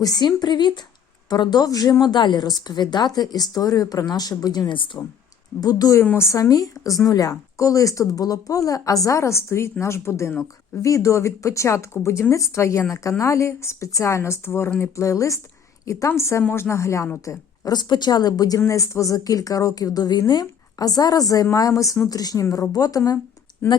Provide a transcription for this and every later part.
Усім привіт! Продовжуємо далі розповідати історію про наше будівництво. Будуємо самі з нуля. Колись тут було поле, а зараз стоїть наш будинок. Відео від початку будівництва є на каналі, спеціально створений плейлист, і там все можна глянути. Розпочали будівництво за кілька років до війни, а зараз займаємось внутрішніми роботами. На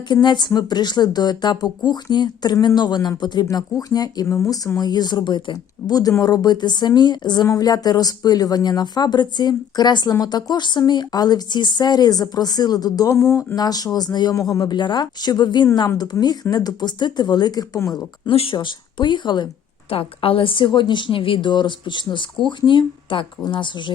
кінець ми прийшли до етапу кухні. Терміново нам потрібна кухня, і ми мусимо її зробити. Будемо робити самі, замовляти розпилювання на фабриці. Креслимо також самі, але в цій серії запросили додому нашого знайомого мебляра, щоб він нам допоміг не допустити великих помилок. Ну що ж, поїхали. Так, але сьогоднішнє відео розпочну з кухні. Так, у нас вже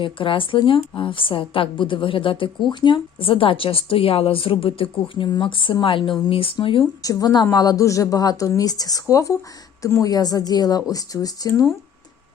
є креслення. Все так буде виглядати кухня. Задача стояла зробити кухню максимально вмісною, щоб вона мала дуже багато місць схову. Тому я задіяла ось цю стіну.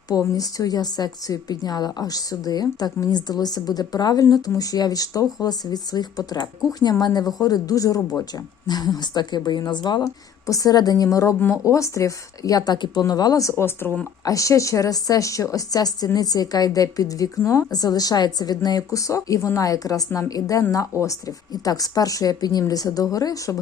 Повністю я секцію підняла аж сюди. Так мені здалося буде правильно, тому що я відштовхувалася від своїх потреб. Кухня в мене виходить дуже робоча. Ось так я би її назвала. Посередині ми робимо острів. Я так і планувала з островом. А ще через це, що ось ця стіниця, яка йде під вікно, залишається від неї кусок, і вона якраз нам іде на острів. І так, спершу я піднімлюся догори, щоб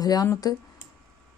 глянути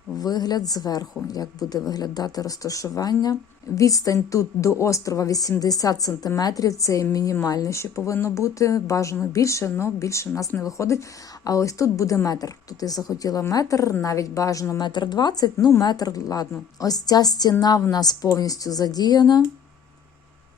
вигляд зверху, як буде виглядати розташування. Відстань тут до острова 80 см, це мінімальне, що повинно бути. Бажано більше, але більше в нас не виходить. А ось тут буде метр. Тут я захотіла метр, навіть бажано метр двадцять, ну метр, ладно. Ось ця стіна в нас повністю задіяна.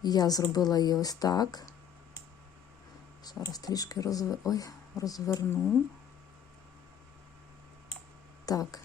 Я зробила її ось так. Зараз трішки розв... Ой, розверну. Так.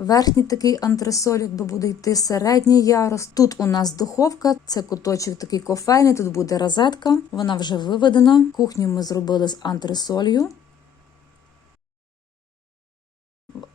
Верхній такий антресоль, якби буде йти середній ярус. Тут у нас духовка, це куточок такий кофейний, тут буде розетка, вона вже виведена. Кухню ми зробили з антресолью.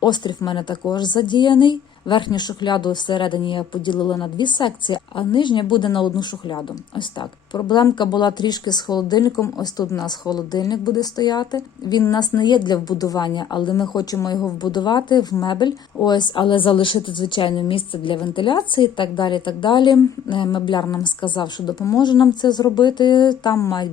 Острів в мене також задіяний. Верхню шухляду всередині я поділила на дві секції, а нижня буде на одну шухляду. Ось так. Проблемка була трішки з холодильником. Ось тут у нас холодильник буде стояти. Він у нас не є для вбудування, але ми хочемо його вбудувати в мебель. Ось, але залишити звичайно місце для вентиляції, так далі. так далі. Е, Мебляр нам сказав, що допоможе нам це зробити. Там мають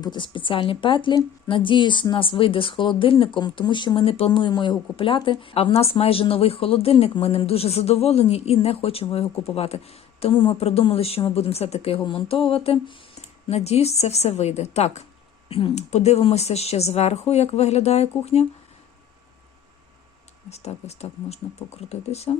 бути спеціальні петлі. Надіюсь, у нас вийде з холодильником, тому що ми не плануємо його купляти. А в нас майже новий холодильник. Ми ним дуже задоволені і не хочемо його купувати. Тому ми придумали, що ми будемо все-таки його монтовувати. Надіюсь, це все вийде. Так, подивимося ще зверху, як виглядає кухня. Ось так, ось так можна покрутитися.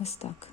Ось так.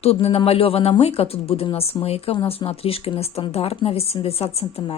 Тут не намальована мийка, тут буде в нас мийка. У нас вона трішки нестандартна, 80 см.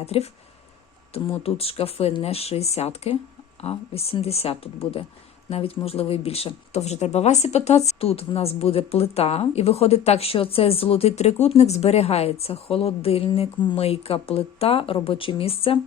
Тому тут шкафи не 60, а 80 тут буде. Навіть, можливо, і більше. То вже треба Васі питати. Тут в нас буде плита, і виходить так, що цей золотий трикутник зберігається. Холодильник, мийка, плита, робоче місце.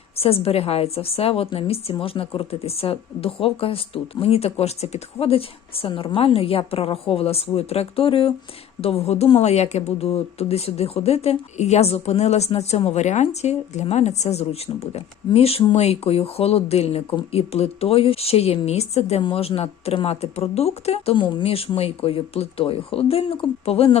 Все зберігається, все от на місці можна крутитися. Духовка тут. Мені також це підходить, все нормально. Я прораховувала свою траєкторію, довго думала, як я буду туди-сюди ходити. І я зупинилась на цьому варіанті. Для мене це зручно буде. Між мийкою, холодильником і плитою ще є місце, де можна тримати продукти. Тому між мийкою, плитою, холодильником повинна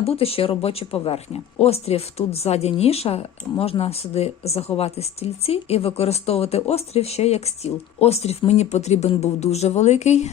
бути ще робоча поверхня. Острів тут ззаді ніша, можна сюди заховати стільці і використовувати використовувати острів ще як стіл. Острів мені потрібен був дуже великий,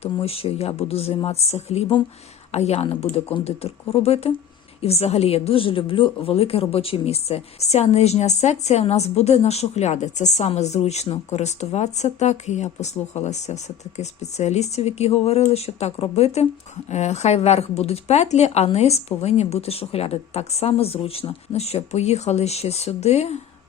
тому що я буду займатися хлібом, а я не буду кондитерку робити. І взагалі я дуже люблю велике робоче місце. Вся нижня секція у нас буде на шухляди. Це саме зручно користуватися так. Я послухалася все-таки спеціалістів, які говорили, що так робити. Е, Хай верх будуть петлі, а низ повинні бути шухляди. Так само зручно. Ну що, поїхали ще сюди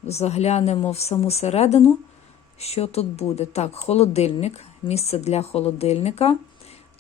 заглянемо в саму середину, що тут буде. Так, холодильник, місце для холодильника.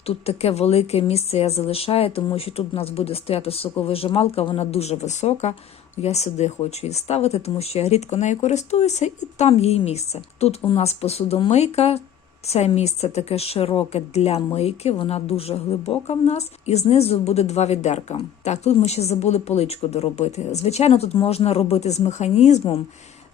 Тут таке велике місце я залишаю, тому що тут у нас буде стояти соковижималка, вона дуже висока. Я сюди хочу її ставити, тому що я рідко нею користуюся, і там її місце. Тут у нас посудомийка. Це місце таке широке для мийки, вона дуже глибока в нас. І знизу буде два відерка. Так, тут ми ще забули поличку доробити. Звичайно, тут можна робити з механізмом.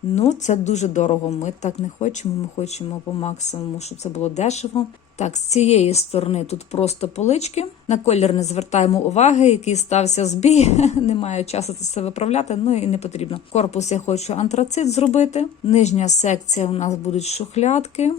Ну, це дуже дорого. Ми так не хочемо. Ми хочемо по максимуму, щоб це було дешево. Так, з цієї сторони тут просто полички. На колір не звертаємо уваги, який стався збій. Немає часу це все виправляти, ну і не потрібно. Корпус я хочу антрацит зробити. Нижня секція у нас будуть шухлядки.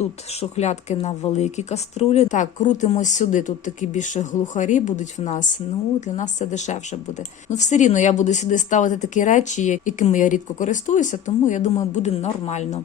Тут шухлядки на великій каструлі. Так, крутимо сюди. Тут такі більше глухарі будуть в нас. Ну, для нас це дешевше буде. Ну, все рівно я буду сюди ставити такі речі, якими я рідко користуюся, тому я думаю, буде нормально.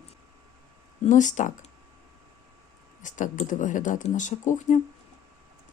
Ну, ось так. Ось так буде виглядати наша кухня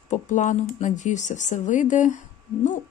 по плану. Надіюся, все вийде. Ну,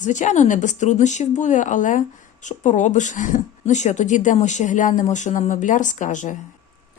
звичайно, не без труднощів буде, але що поробиш? Ну що, тоді йдемо ще глянемо, що нам мебляр скаже.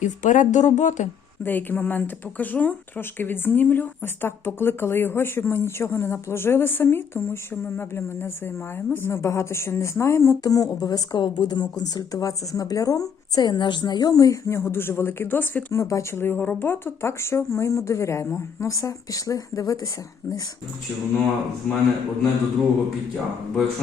І вперед до роботи. Деякі моменти покажу, трошки відзнімлю. Ось так покликали його, щоб ми нічого не напложили самі, тому що ми меблями не займаємось. Ми багато що не знаємо, тому обов'язково будемо консультуватися з мебляром. Це наш знайомий, в нього дуже великий досвід. Ми бачили його роботу, так що ми йому довіряємо. Ну все, пішли дивитися вниз. Чи воно в мене одне до другого підтягує. Бо якщо,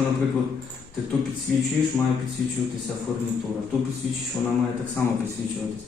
наприклад, ти ту підсвічуєш, має підсвічуватися фурнітура, ту підсвічуєш, вона має так само підсвічуватися.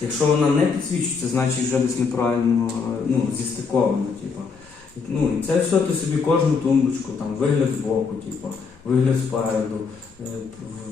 Якщо вона не підсвічується, значить вже десь неправильно ну, зістиковано. Типу. Ну, це все ти собі кожну тумбочку, там, вигляд збоку, типу, вигляд спереду, е,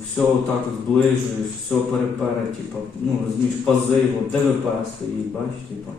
все отак от зближуєш, все переперед, типу, ну, розумієш, пази, от ДВП стоїть, бачиш, типу.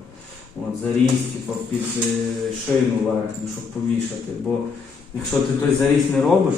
От, заріз, типу, під е, шину верхню, щоб повішати. Бо якщо ти той заріз не робиш,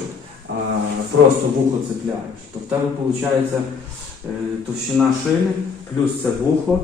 просто вухо цепляєш, то в тебе виходить товщина шини, плюс це вухо,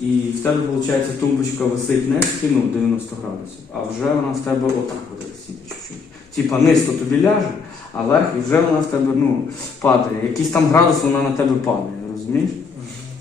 і в тебе виходить тумбочка висить не в стіну 90 градусів, а вже вона в тебе отак буде висіти чуть-чуть. Типа низько тобі ляже, а верх і вже вона в тебе ну, падає. Якийсь там градус вона на тебе падає, розумієш?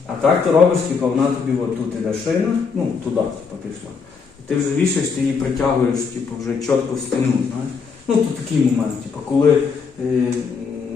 А так ти робиш, типу, вона тобі от тут іде шина, ну туди типу, пішла. І ти вже вішаєш, ти її притягуєш, типу, вже чітко в стіну, знаєш. Ну, тут такий момент, типу, коли, е,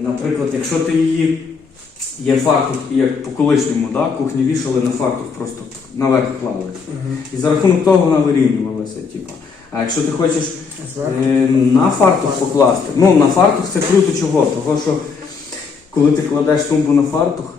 наприклад, якщо ти її є фартух, як по колишньому, да, кухні вішали на фартух просто наверх клали. І за рахунок того вона вирівнювалася, типу. А якщо ти хочеш е, на фартух покласти, ну на фартух це круто чого? Того, що коли ти кладеш тумбу на фартух,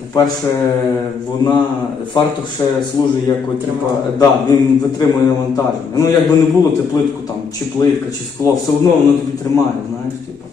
по-перше, вона фартух ще служить як от, типа, да, він витримує навантаження. Ну, якби не було ти плитку там, чи плитка, чи скло, все одно воно тобі тримає, знаєш, типа.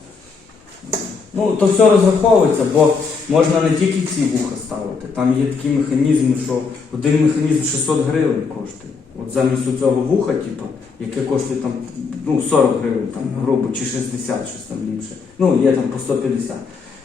Ну, то все розраховується, бо можна не тільки ці вуха ставити. Там є такі механізми, що один механізм 600 гривень коштує. От замість цього вуха, типу, яке коштує там ну, 40 гривень, там, грубо, чи 60, щось там ліпше. Ну, є там по 150.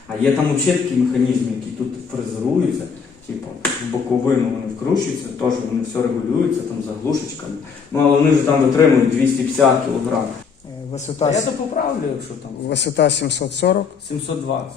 А є там взагалі такі механізми, які тут фрезеруються, типу, в боковину вони вкручуються, теж вони все регулюються там заглушечками. Ну, але вони ж там витримують 250 кг. Е, А Висота, я то поправлю, якщо там висота 740. 720.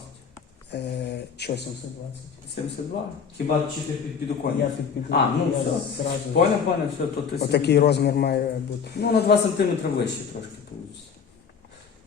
Е, що 720? 72. Хіба чи ти під підоконник? Я під під А, ну я все. зразу. Поняв, поняв, все, то ти Отакий розмір має бути. Ну, на 2 см вище трошки вийде.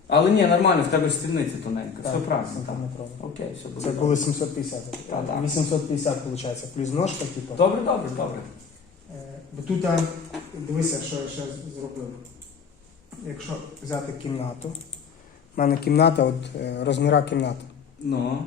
Але ні, нормально, в тебе ж стільниця тоненька. Все правильно. Так. Окей, все буде. Це добре. коли 750. Так, так. 850 виходить, плюс ножка, типу. Добре, добре, добре. Е, Бо тут а, дивися, що я ще зробив. Якщо взяти кімнату, в мене кімната, от е, розміра кімната. Ну,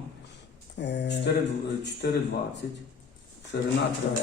Е, 4,20, ширина 3,10,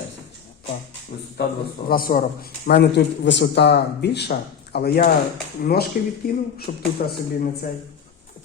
так, висота 2,40. 2,40. У мене тут висота більша, але я ножки відкинув, щоб тут собі не цей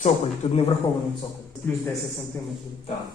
цоколь, тут не врахований цоколь, плюс 10 сантиметрів. Так,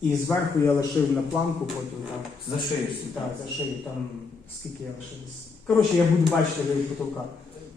І зверху я лишив на планку, потім там, зашиєшся. так, за шию, там скільки я лишив. Коротше, я буду бачити від потолка.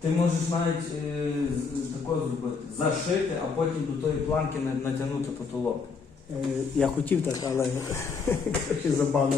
Ти можеш навіть е, такого зробити. Зашити, а потім до тої планки на- натягнути потолок. Е, Я хотів так, але забавно.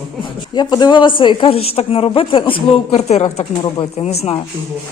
Я подивилася і кажуть, що так не робити, особливо в квартирах так не робити. Не знаю.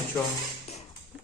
А чого?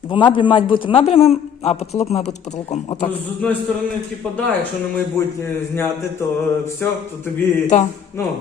Бо меблі мають бути меблями, а потолок має бути потолком. Отак. Ну, з одної сторони, типу, да, якщо на майбутнє зняти, то все, то тобі. Так. Ну,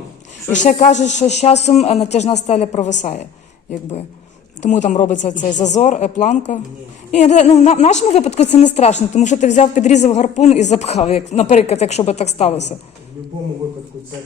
І ще кажуть, що з часом е, натяжна стеля провисає, якби. Тому там робиться цей зазор, е, планка. І ну, на- в нашому випадку це не страшно, тому що ти взяв, підрізав гарпун і запхав, як, наприклад, якщо би так сталося. В будь-якому випадку це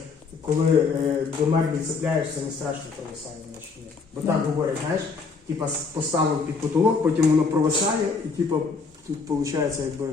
коли е, до меблі цепляєшся, не страшно провисає наче ні. Бо так говорять, знаєш, типа поставив під потолок, потім воно провисає, і типа тут виходить, якби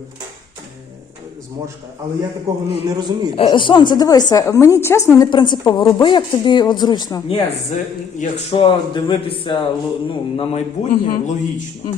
зморшка. Але я такого ну, не розумію. Е, Сонце, дивися, мені чесно, не принципово. Роби, як тобі от зручно. Ні, з, якщо дивитися ну, на майбутнє, логічно,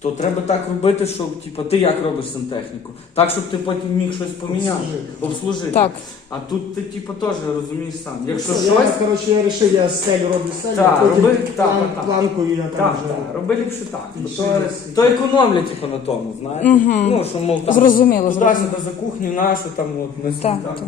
то треба так робити, щоб типу, ти як робиш сантехніку? Так, щоб ти потім міг щось поміняти, Обслужити. обслужити. Так. А тут ти типу, теж розумієш сам. Якщо я, щось, коротше, я вирішив, я стелю роблю стелю, Так, а потім роби- план- так, так. планкою я там так, вже... так, роби ліпше так. То, то економлять типу, на тому, знаєте? Ну, що, мов, там, Зрозуміло, туди зрозуміло. сюди за кухню нашу, там, от, ми Так, там. так.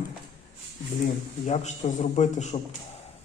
Блін, як ж то зробити, щоб...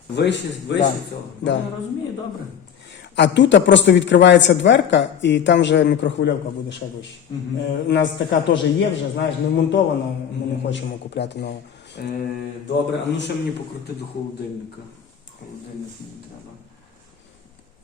Вище, вище Да. цього. Да. Ну, я розумію, добре. А тут а просто відкривається дверка, і там вже мікрохвильовка буде ще вище. Е, у нас така теж є вже, знаєш, не вмонтована, ми не хочемо купляти нову. Е, добре, а ну ще мені покрути до холодильника. Холодильник мені треба.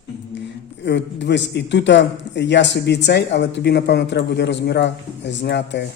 Угу. Е, Дивись, і тут а, я собі цей, але тобі, напевно, треба буде розміра зняти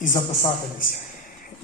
і записати десь.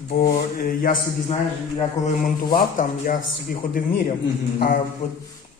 Бо е, я собі, знаєш, я коли монтував там, я собі ходив міряв, Мгм. а от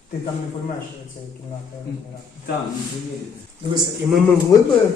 ти там не поймеш, що це кімната розміра. Так, не повірите. Дивися, і ми могли би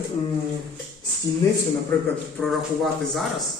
стільницю, наприклад, прорахувати зараз,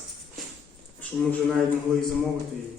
щоб ми вже навіть могли і замовити її.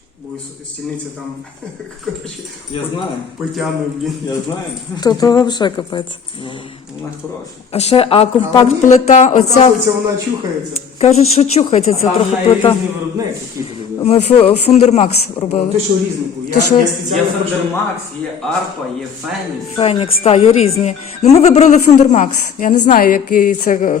Бо стільниця там коротше, Я знаю. потягне, блін. Я знаю. То, то взагалі капець. Ну, вона хороша. А ще, а компакт плита, оця Оказується, вона чухається. кажуть, що чухається це трохи плита. різний виробник, який ти дивишся. Ми фу- фундермакс робили. Ти що різнику? Я, Ти що? я Є спеціально Фендермакс, є Арпа, є Фенікс. Фенікс, та, є різні. Ну ми вибрали фундермакс. Я не знаю, який це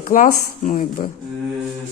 клас. Ну, якби. Е,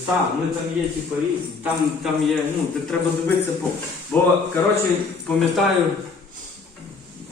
Так, вони там є типу різні. Там, там є, ну, ти треба дивитися по. Бо, коротше, пам'ятаю,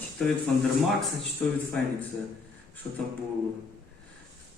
чи то від Фандермакса, чи то від Фенікса, що там було.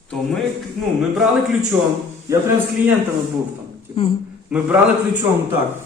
То ми, ну, ми брали ключом. Я прям з клієнтами був там. Типу. Ми брали ключом так.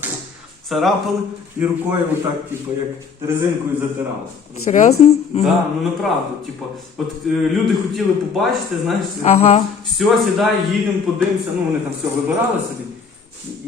Царапали і рукою отак, типу, як резинкою затирали. Серйозно? Так, да, ну направду. Типу, от е, люди хотіли побачити, знаєш, Ага. все, сідай, їдемо, подивимося. Ну, вони там все вибирали собі.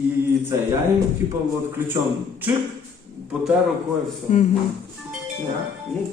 І це, я їм, типу, от ключом чик, потер рукою, все. Я, ну,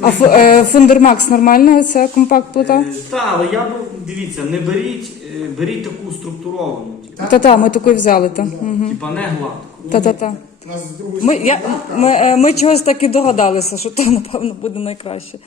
А фу- е, фундермакс нормальна ця компакт плита? е, та, але я б, дивіться, не беріть, е, беріть таку структуровану, типу, Та-та, ми таку і взяли. Та. Типа не гладку. Та-та-та. У нас з другої Ми, сторони я, лавка. ми, е, ми чогось так і догадалися, що то, напевно, буде найкраще.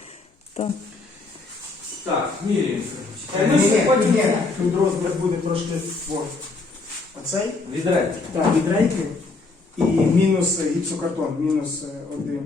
Так. Так, міряємо. Ми Ні, ще ні, потім ні, тут розмір буде трошки о, оцей. відрейте. Так, від рейки і мінус е, гіпсокартон, мінус е, один,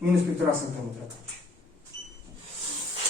мінус півтора сантиметра.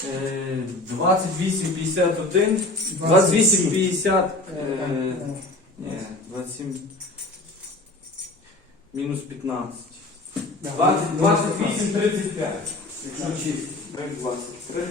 Е, 28,51, 28,50, Е, ні, 27, мінус 15. да, 20, мінус 28, 35. Так. Якщо чисто, 23.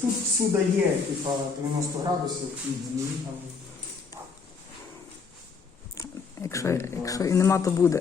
Тут всюди є, типа 90 градусів. Там, Якщо, якщо і нема, то буде.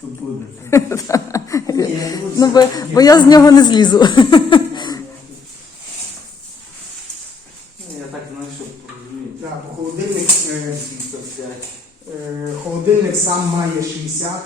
Тут буде. Ну, бо, бо я з нього не злізу. Ну, Я так знаю, що розумію. Да, бо холодильник, е, 75. е, холодильник сам має 60.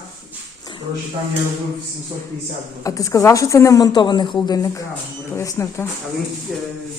Коротше, там я робив 750. А ти сказав, що це не вмонтований холодильник? Так, говорив. Пояснив так. А він е,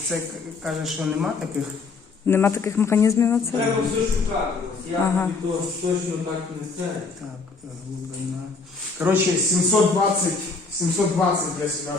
це к- каже, що нема таких. Нема таких механізмів на це? Треба все шукати. Я Ага. тобі то точно так не це. Так, е, глибина. Коротше, 720, 720 для сюди.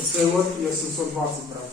Оце от я 720 брав.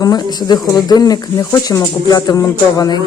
Ми сюди холодильник не хочемо купляти вмонтований,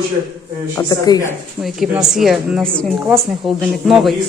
а такий, ну який в нас є. У нас він класний холодильник, новий.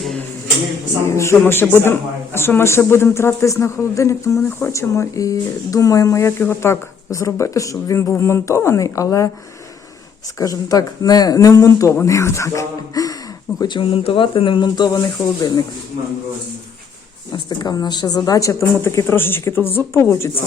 Що ми ще будемо, що тратитись на холодильник, то ми не хочемо і думаємо, як його так зробити, щоб він був вмонтований, але, скажімо так, не, не вмонтований. Отак. Ми хочемо монтувати невмонтований холодильник. Ось така наша задача, тому таки трошечки тут зуб получиться.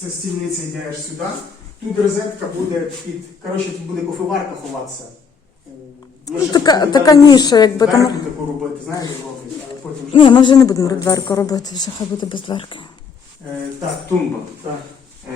Це стільниця йде аж сюди. Тут розетка буде під. Коротше, тут буде кофеварка ховатися. Ми ну, ще така, хотіли така навіть ніша, якби там. дверку таку робити, знаєш, роблять, але потім вже. Ні, ми вже не будемо дверку робити, вже хай буде без дверки. Е, так, Тумба. так.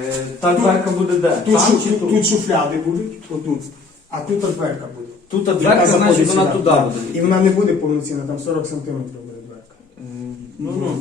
Е, Та дверка буде де? Тут, Там шу- чи тут, тут? тут шуфляди будуть, отут. А тут дверка буде. Тут Яка дверка, значить заходить вона сюди. туди буде. І вона не буде повноцінна, там 40 см буде дверка. М, Ну, ну.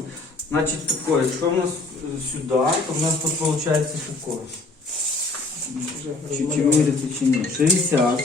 Значить тако, якщо в нас е, сюди, то в нас тут виходить тако. Чи, чи міряти, чи ні? 60.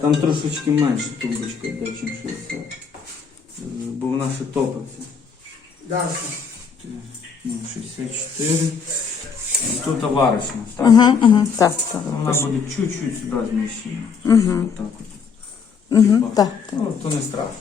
Там трошечки менше тумбочка йде, ніж 60. Е, Бо вона ще топиться. Да. Ну, 64. Тут аварочна, так? Угу, угу. Так, так. Вона буде чуть-чуть сюди зміщена. Угу. Так от. Угу. Так. так. Ну, то не страшно.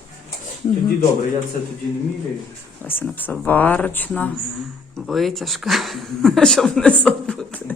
Тоді добре, я це тоді не міряю. Вася написав варочна, витяжка, щоб не забути.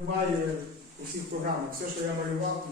Буває у всіх програмах. Все, що я малював,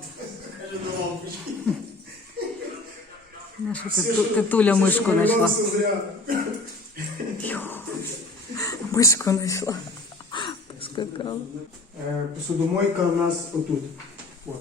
каже до лампочки. Наша Титуля мишку знайшла. Мишку знайшла. Скакала. Е, Посудомойка у нас отут. От.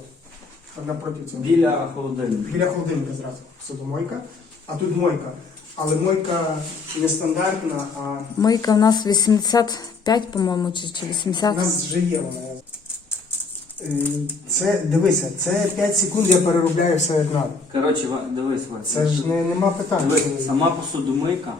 Одна проти цього. Біля холодильника. Біля холодильника зразу посудомойка, а тут мойка. Але мойка не стандартна, а Мийка у нас 85, по-моєму, чи, чи у 80. нас вже є вона. Е, Це, дивися, це 5 секунд я переробляю все як надо. Коротше, Ва- дивись, Вася. Це ж не, нема питань. Дивись, сама посудомийка,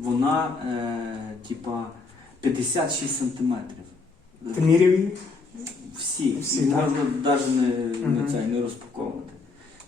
вона е, типа 56 сантиметрів. Ти міряв її? Всі. Всі, можна навіть не, не, це, не розпаковувати.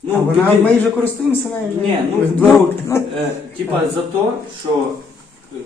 а вона, ми вже користуємося нею Ні, ну, два ну, роки. Е, типа за те, що е,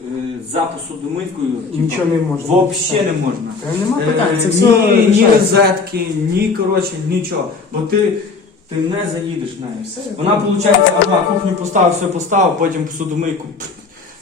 за посудомийкою Нічого не можна. Взагалі не можна. Та нема питань, це Е, все ні, розетки, ні коротше, нічого. Бо ти, ти не заїдеш нею. Все. Вона, виходить, ага, кухню поставив, все поставив, потім посудомийку. пф,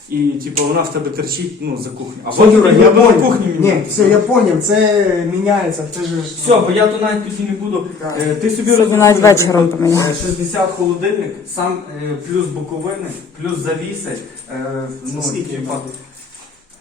І типу, вона в тебе терчить ну, за кухню. А Юра, я на понял. кухню Ні, все, я поняв, це міняється. Це ж Все, бо я то навіть тоді не буду. Е, Ти собі розумієш, навіть вечором наприклад, поміняй. е, 60 холодильник, сам е, плюс боковини, плюс завіси. е, Ну, скільки? типа,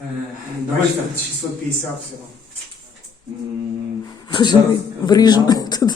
е, Дивися, дивися. 650 всього. М, Боже зараз вріжемо мало. туди.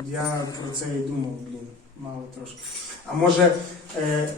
От я про це і думав, блін, мало трошки. А може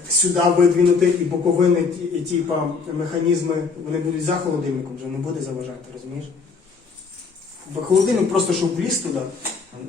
сюди видвинути і боковини, і типа механізми, вони будуть за холодильником, вже не буде заважати, розумієш? Бо холодильник просто щоб вліз туди,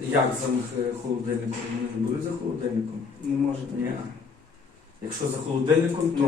Як за е, холодильником? Вони не будуть за холодильником? не може. Ні. Якщо за холодильником, то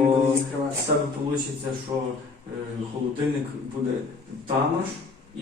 в тебе вийде, що е, холодильник буде там аж,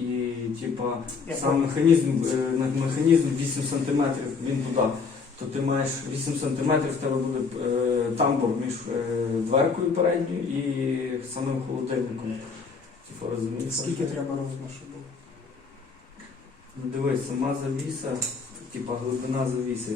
і типа сам механізм, е, механізм 8 см він туди. То ти маєш 8 см, в тебе буде е, тамбур між е, дверкою передньою і самим холодильником. Типу, розумієш? Скільки треба розміру, щоб було? Ну, Дивись, сама завіса, типа глибина завіси,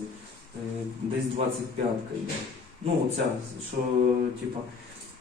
е, десь 25 йде. Ну, оця, що, типа,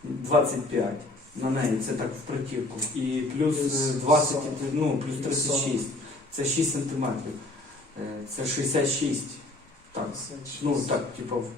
25 на неї, це так в притірку. І плюс е, 20, ну, плюс 36. Це 6 сантиметрів. Е, Це 66. Так. Ну, так, типа, в-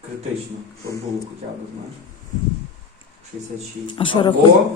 критично, щоб було хоча б, знаєш. 66. А що Або?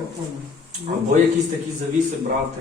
Або якісь такі завіси брати,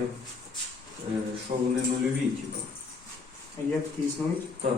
е, що вони нульові, типу. А є такі існують? Так.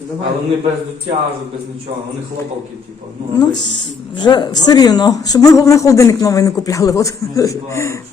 Давай. Але вони без дотяжу, без нічого, вони хлопалки, типу. Ну, Ну, обичні. вже все рівно, щоб ми головне холодильник новий не купляли. От. Ну, типа, що,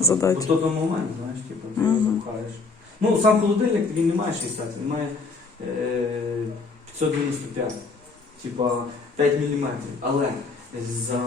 Задача. Бо то до момент, знаєш, типу, ти його запхаєш. Ну, сам холодильник він не має 60, він має 595, типа 5 мм. Але за,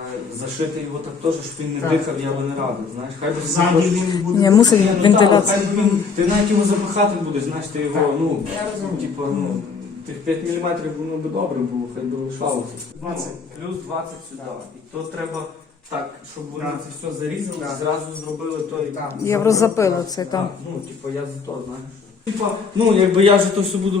зашити його так теж, щоб він не Так. дихав, я би не радив. Знаєш, хай би Ззаді він буде. Ні, мусить ну, так, вентиляція. хай би він- Ти навіть його запихати будеш, знаєш, ти його, Так. ну, Я розумію. типу, ну, тих 5 мм воно би добре було, хай би лишалося. 20. Ну, плюс 20 сюди. Так. І то треба так, щоб вони Так. це все зарізали, Так. зразу зробили той. Так. Єврозапило це там. Так, ну, типу, я за то, знаєш. Типа, ну, якби я вже то все буду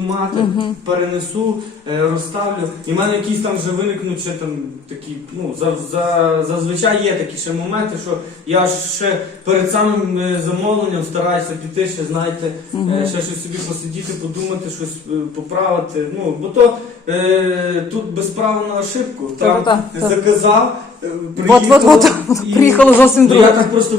мати, перенесу, е, розставлю, і в мене якісь там вже виникнуть ще там такі, ну, за, за, зазвичай є такі ще моменти, що я ж ще перед самим е, замовленням стараюся піти, ще, знаєте, е, ще щось собі посидіти, подумати, щось е, поправити. Ну, бо то е, тут без права на ошибку. Там Та-та-та. заказав, е, От, от, от, і- приїхало зовсім Ну, я так просто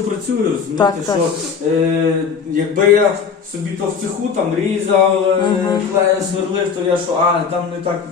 працюю, розумієте, Так, що так. е, якби я собі то в цеху там різав, е, Ага. клеїв, сверлив, то я що, а там не так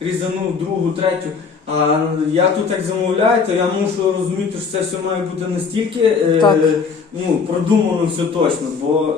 різанув другу, третю. А я тут як замовляю, то я мушу розуміти, що це все має бути настільки е, ну, продумано все точно. Бо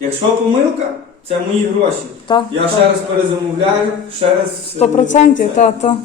якщо помилка, це мої гроші. Так, Я так. ще раз перезамовляю, ще раз. е, Сто процентів, це. та, та.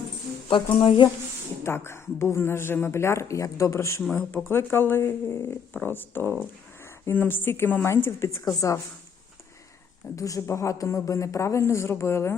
Так воно є. І так, був наш же мебляр, і як добре, що ми його покликали. Просто він нам стільки моментів підсказав. Дуже багато ми би неправильно зробили.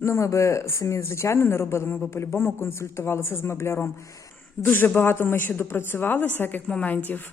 Ну, ми би самі, звичайно, не робили, ми би по-любому консультувалися з мебляром. Дуже багато ми ще допрацювали всяких моментів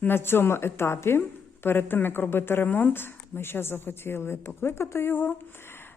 на цьому етапі. Перед тим, як робити ремонт, ми ще захотіли покликати його.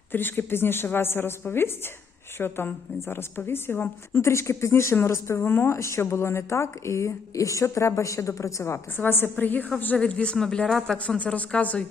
Трішки пізніше Вася розповість, що там він зараз повість його. Ну, трішки пізніше ми розповімо, що було не так і, і що треба ще допрацювати. Вася приїхав вже, відвіз мебляра. Так, сонце розказуй,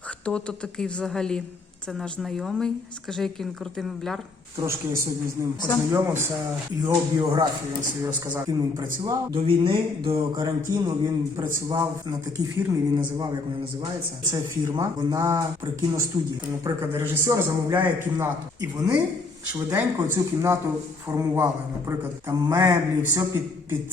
хто то такий взагалі. Це наш знайомий. Скажи, який він крутий мебляр. Трошки я сьогодні з ним познайомився. Його біографію він собі розказав. Ким він працював до війни, до карантину. Він працював на такій фірмі. Він називав, як вона називається. Це фірма. Вона при кіностудії. Наприклад, режисер замовляє кімнату, і вони. Швиденько цю кімнату формували, наприклад, там меблі, все під, під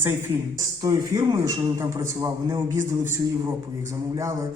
цей фільм. З тою фірмою, що він там працював, вони об'їздили всю Європу, їх замовляли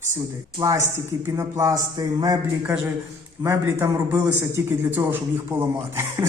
всюди. Пластики, пінопласти, меблі, каже, меблі там робилися тільки для того, щоб їх поламати.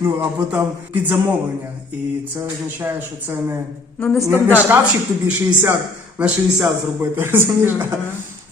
Ну або там під замовлення. І це означає, що це не, Ну, не не, не шкафчик тобі 60 на 60 зробити, розумієш?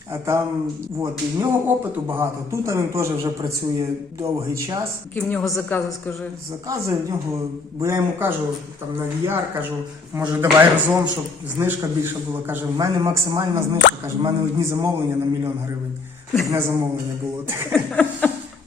А там, от, і в нього опиту багато. Тут він теж вже працює довгий час. Які в нього закази, скажи. Закази в нього, бо я йому кажу там на VR, кажу, може давай разом, щоб знижка більша була. Каже, в мене максимальна знижка. Каже, в мене одні замовлення на мільйон гривень. Одне замовлення було.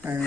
Е,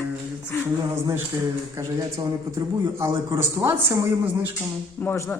в нього знижки каже, я цього не потребую, але користуватися моїми знижками. Можна.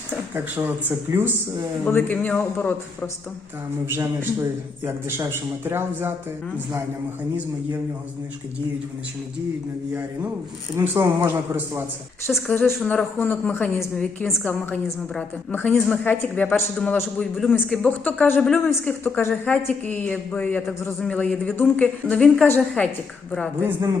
Так що це плюс. Е, Великий в нього оборот просто. Та ми вже знайшли, як дешевший матеріал взяти, знання механізми, є в нього знижки, діють вони чи не діють на VR. Ну, одним словом, можна користуватися. Ще скажи, що на рахунок механізмів, які він сказав механізми брати. Механізми хетік, бо я перше думала, що будуть блюмівські, бо хто каже блюмівський, хто каже хетік, і якби я так зрозуміла, є дві думки. Ну він каже хетік Бо брати. він з ними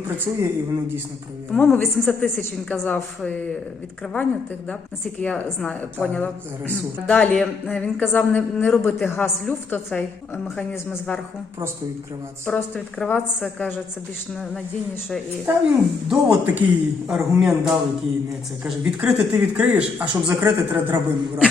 працює і вони дійсно провірені. По-моєму, 80 тисяч він казав е, відкривання тих, да? наскільки я знаю, поняла. Ресурс. Далі е, він казав не, не робити газ люфт, оцей е, механізм зверху. Просто відкриватися. Просто відкриватися, каже, це більш надійніше і Та він довод такий аргумент дав, який не це. Каже, відкрити ти відкриєш, а щоб закрити, треба драбину брати.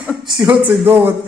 Всього цей довод.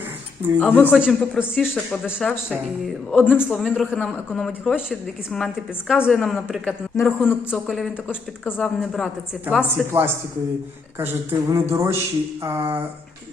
А ми хочемо попростіше, подешевше. І одним словом, він трохи нам економить гроші. В якісь моменти підказує нам, наприклад, на рахунок цоколя він також підказав не брати цей Там ці пластик. пластикові. Каже, ти вони дорожчі, а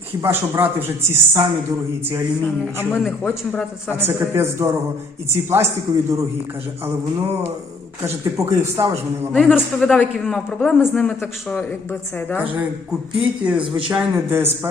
хіба що брати вже ці самі дорогі, ці алюмінієві. А ми не хочемо брати А саме. це дорогі. капець дорого. І ці пластикові дорогі, каже, але воно каже, ти поки їх вставиш, вони Ну він розповідав, які він мав проблеми з ними, так що якби цей, да? Каже, купіть е, звичайне ДСП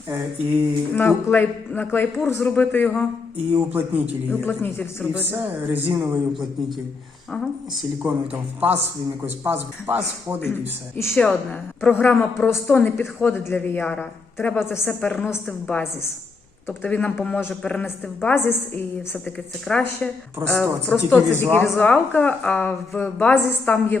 і, на у- клей на клейпур зробити його. і уплотнітелі. І уплотнітель зробити. І все, резиновий уплотнітель. Ага. Силіконовий там в паз, він якось паз, в паз входить і все. І ще одне: програма просто не підходить для VR. Треба це все переносити в базіс. Тобто він нам поможе перенести в базіс, і все-таки це краще. Просто Е, це просто тільки це тільки візуалка, а в базіс там є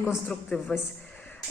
конструктив весь.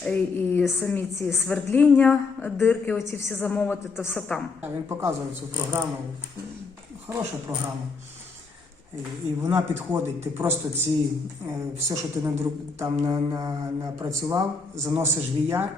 І, самі ці свердління, дирки, оці всі замовити, то все там. Він показував цю програму. Хороша програма. І- вона підходить. Ти просто ці е, все, що ти там на, на, напрацював, заносиш в VR,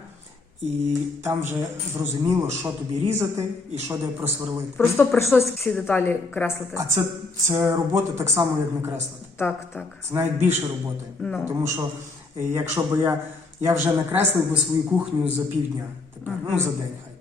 і там вже зрозуміло, що тобі різати і що де просверлити. Просто прийшлось всі деталі креслити. А це, це робота так само, як накреслити. Так, так. Це навіть більше роботи. Ну. Тому що е, якщо би я, я вже накреслив би свою кухню за півдня, тепер, ну за день хай.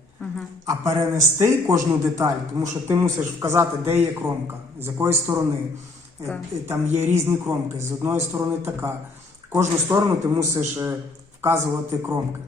А перенести кожну деталь, тому що ти мусиш вказати, де є кромка, з якої сторони. Е, Так. е, Там є різні кромки, з одної сторони така. Кожну сторону ти мусиш е, вказувати кромки.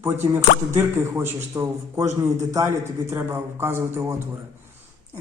Потім, якщо ти дирки хочеш, то в кожній деталі тобі треба вказувати отвори.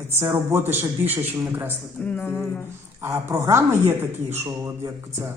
Це роботи ще більше, ніж накреслити. Ну, ну, ну. А програми є такі, що от як це,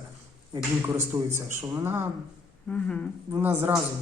як він користується, що вона, вона зразу.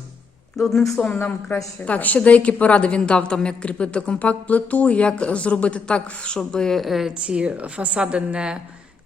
Одним словом, нам краще. Так, ще деякі поради він дав там, як кріпити компакт-плиту, як зробити так, щоб е, ці фасади не,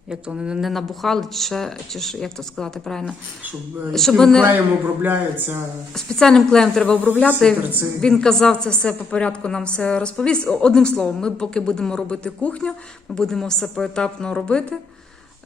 як то, не, не набухали, чи, чи ж, як то сказати правильно. Щоб, е, Щоб не- клеєм обробляється. Спеціальним клеєм треба обробляти. Ці. Він казав це все по порядку, нам все розповість. Одним словом, ми поки будемо робити кухню, ми будемо все поетапно робити.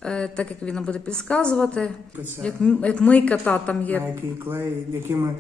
Е, так як він буде підказувати. Це Як, як мийка, та там на є. який клей, якими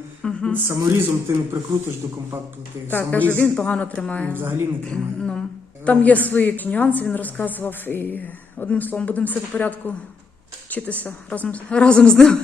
саморізом ти не прикрутиш до компакт-плити. Так, Саморіз каже, він погано тримає. взагалі не тримає. Ну, там є свої нюанси, він розказував, і одним словом, будемо все по порядку вчитися разом, разом з ним.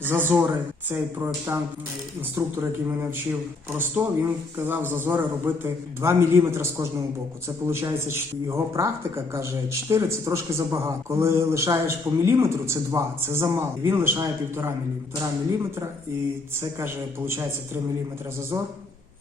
Зазори, цей проєктант, е, інструктор, який мене вчив просто, він казав зазори робити 2 мм з кожного боку. Це виходить, його практика каже, 4 це трошки забагато. Коли лишаєш по міліметру, це 2, це замало. Він лишає півтора міліметра міліметра, і це каже, виходить 3 мм зазор.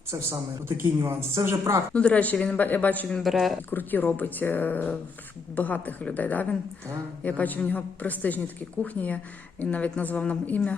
Це саме такий нюанс. Це вже практика. Ну, до речі, він я бачу, він бере круті робить е, в багатих людей. Да? Він, Так, я так. бачу, в нього престижні такі кухні є. Він навіть назвав нам ім'я.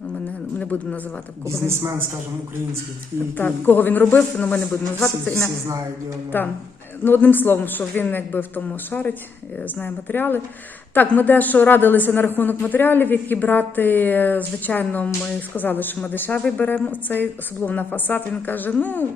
Ну, Ми не, ми не будемо називати кого він, Бізнесмен, скажімо, український. І, так, і кого він робив, але ми не будемо називати всі, це ім'я. всі знають його. Так. Ну, одним словом, що він якби в тому шарить, е, знає матеріали. Так, ми дещо радилися на рахунок матеріалів, які брати. Звичайно, ми сказали, що ми дешевий беремо цей, особливо на фасад. Він каже: ну,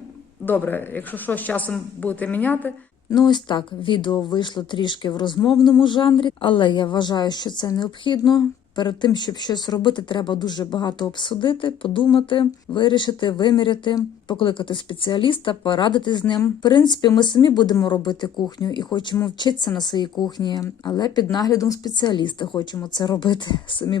добре, якщо що, з часом будете міняти. Ну, ось так, відео вийшло трішки в розмовному жанрі, але я вважаю, що це необхідно. Перед тим, щоб щось робити, треба дуже багато обсудити, подумати, вирішити, виміряти, покликати спеціаліста, порадити з ним. В принципі, ми самі будемо робити кухню і хочемо вчитися на своїй кухні, але під наглядом спеціаліста хочемо це робити. Самі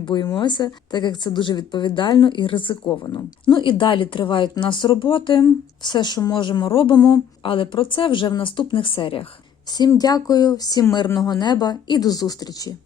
боїмося, так як це дуже відповідально і ризиковано. Ну і далі тривають у нас роботи. Все, що можемо, робимо, але про це вже в наступних серіях. Всім дякую, всім мирного неба і до зустрічі!